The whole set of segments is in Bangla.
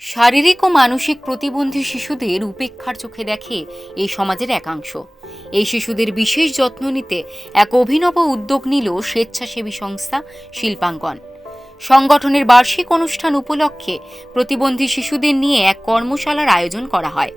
শারীরিক ও মানসিক প্রতিবন্ধী শিশুদের উপেক্ষার চোখে দেখে এই সমাজের একাংশ। এই শিশুদের বিশেষ যত্ন নিতে এক অভিনব উদ্যোগ নিল স্বেচ্ছাসেবী সংস্থা শিল্পাঙ্গন। সংগঠনের বার্ষিক অনুষ্ঠান উপলক্ষে প্রতিবন্ধী শিশুদের নিয়ে এক কর্মশালার আয়োজন করা হয়।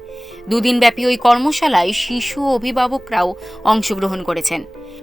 দুদিনব্যাপী ওই কর্মশালায় শিশু অভিভাবকরাও অংশগ্রহণ করেছেন।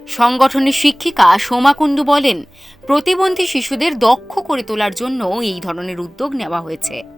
সংগঠনের শিক্ষিকা সোমা কুণ্ডু বলেন, প্রতিবন্ধী শিশুদের দক্ষ করে তোলার জন্য এই ধরনের উদ্যোগ নেওয়া হয়েছে।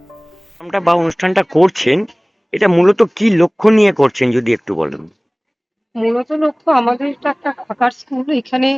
প্রোগ্রামটা বা অনুষ্ঠানটা করছেন, এটা মূলত কি লক্ষ্য নিয়ে করছেন, যদি একটু বলেন? মূলত লক্ষ্য আমাদের একটা আঁকার স্কুল এখানে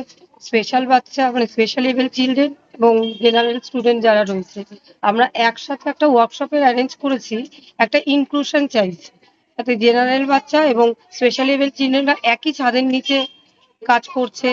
স্পেশাল বাচ্চা মানে স্পেশাল এবল চিলড্রেন এবং জেনারেল স্টুডেন্ট যারা রয়েছে, আমরা একসাথে একটা ওয়ার্কশপের অ্যারেঞ্জ করেছি, একটা ইনক্লুশন চাইছি। যাতে জেনারেল বাচ্চা এবং স্পেশাল এবল চিলড্রেনরা একই ছাদের নিচে কাজ করছে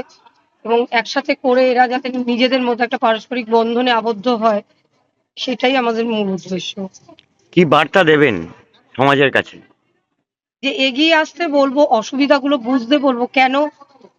এবং একসাথে করে এরা যাতে নিজেদের মধ্যে একটা পারস্পরিক বন্ধনে আবদ্ধ হয়। সেটাই আমাদের মূল উদ্দেশ্য। কি বার্তা দেবেন সমাজের কাছে? যে এগিয়ে আসতে বলব অসুবিধাগুলো বুঝতে বলব কেন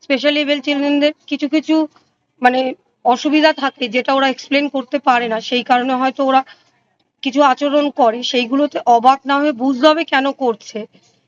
স্পেশাল এবেল চিলড্রেনদের কিছু কিছু মানে অসুবিধা থাকে যেটা ওরা এক্সপ্লেন করতে পারে না। সেই কারণে হয়তো ওরা কিছু আচরণ করে সেইগুলোতে অবাক না হয়ে বুঝতে হবে কেন করছে।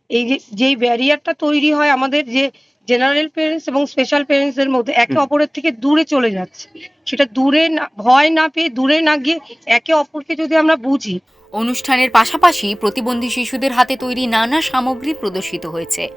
এই যে যেই ব্যারিয়ারটা তৈরি হয় আমাদের যে জেনারেল পেরেন্টস এবং স্পেশাল পেরেন্টসের মধ্যে একে অপরের থেকে দূরে চলে যাচ্ছে। সেটা দূরে না ভয় না পেয়ে দূরে না গিয়ে একে অপরকে যদি আমরা বুঝি। অনুষ্ঠানের পাশাপাশি প্রতিবন্ধী শিশুদের হাতে তৈরি নানা সামগ্রী প্রদর্শিত হয়েছে।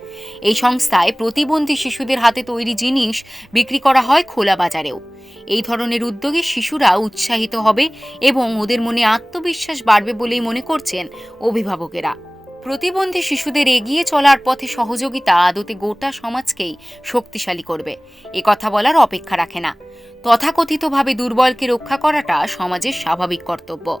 এই সংস্থায় প্রতিবন্ধী শিশুদের হাতে তৈরি জিনিস বিক্রি করা হয় খোলা বাজারেও। এই ধরনের উদ্যোগে শিশুরা উৎসাহিত হবে এবং ওদের মনে আত্মবিশ্বাস বাড়বে বলেই মনে করছেন অভিভাবকেরা। প্রতিবন্ধী শিশুদের এগিয়ে চলার পথে সহযোগিতা আদতে গোটা সমাজকেই শক্তিশালী করবে। এ কথা বলার অপেক্ষা রাখে না। তথাকথিতভাবে দুর্বলকে রক্ষা করাটা সমাজের স্বাভাবিক কর্তব্য।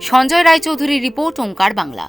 সঞ্জয় রায়চৌধুরীর রিপোর্ট ওঙ্কার বাংলা।